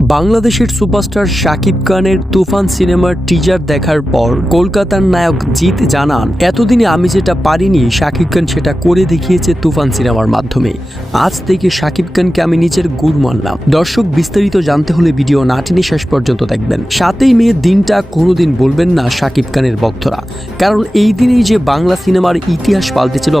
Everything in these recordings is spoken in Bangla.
বাংলাদেশের সুপারস্টার শাকিব খানের তুফান সিনেমার টিজার দেখার পর কলকাতার নায়ক জিৎ জানান, এতদিনে আমি যেটা পারিনি, শাকিব খান সেটা করে দেখিয়েছে তুফান সিনেমার মাধ্যমে। আজ থেকে শাকিব খানকে আমি নিজের গুরু মানলাম। দর্শক, বিস্তারিত জানতে হলে ভিডিও না টেনে শেষ পর্যন্ত দেখবেন। সাতই মে দিনটা কোনোদিন বলবেন না শাকিব খানের ভক্তরা। কারণ এই দিনেই যে বাংলা সিনেমার ইতিহাস পাল্টেছিল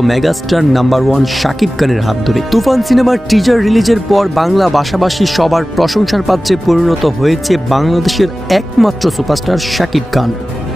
মেগাস্টার নাম্বার ওয়ান শাকিব খানের হাত ধরে। তুফান সিনেমার টিজার রিলিজের পর বাংলা ভাষাভাষী সবার প্রশংসার পাত্রে পরিণত হয়েছে বাংলাদেশের একমাত্র সুপারস্টার শাকিব খান।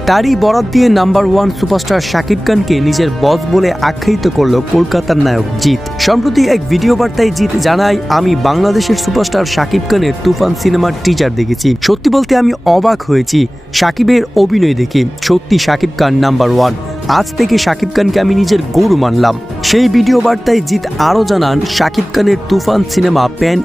তারই বরাত দিয়ে নাম্বার ওয়ান সুপারস্টার শাকিব খানকে নিজের বস বলে আখ্যায়িত করল কলকাতার নায়ক জিৎ। সম্প্রতি এক ভিডিও বার্তায় জিৎ জানায়, আমি বাংলাদেশের সুপারস্টার শাকিব খানের তুফান সিনেমার টিজার দেখেছি। সত্যি বলতে আমি অবাক হয়েছি। শাকিবের অভিনয় দেখে। সত্যি শাকিব খান নাম্বার ওয়ান আজ থেকে শাকিব খানকে আমি নিজের গরু মানলাম। সেই ভিডিও বার্তায় জিৎ আরও জানান, শাকিব খানের Toofan cinema pan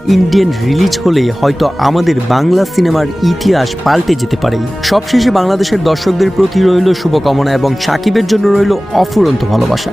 Indian release হলে হয়তো আমাদের বাংলা সিনেমার ইতিহাস পাল্টে যেতে পারে। সবশেষে বাংলাদেশের দর্শকদের প্রতি রইল শুভকামনা এবং শাকিবের জন্য রইল অফুরন্ত ভালোবাসা।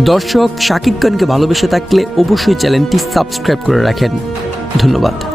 দর্শক, শাকিব খানকে ভালোবেসে থাকলে অবশ্যই চ্যানেলটি সাবস্ক্রাইব করে রাখেন। ধন্যবাদ।